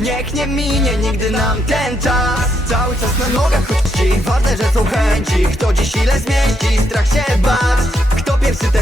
Niech nie minie nigdy nam ten czas. Cały czas na nogach choć ci Ważne, że są chęci. Kto dziś ile zmieści, strach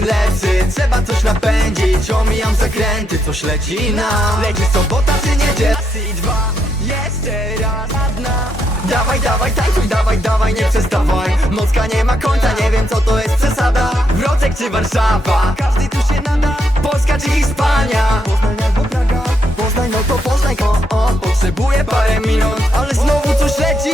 Lepszy Trzeba coś napędzić Omijam zakręty, coś leci nam. Leci sobota czy niedziela I dwa, jeszcze raz Adna Dawaj, dawaj, tańcuj, dawaj, dawaj, nie przestawaj. Mocka nie ma końca, nie wiem co to jest przesada. Wrocek czy Warszawa? Każdy tu się nada. Polska czy Hiszpania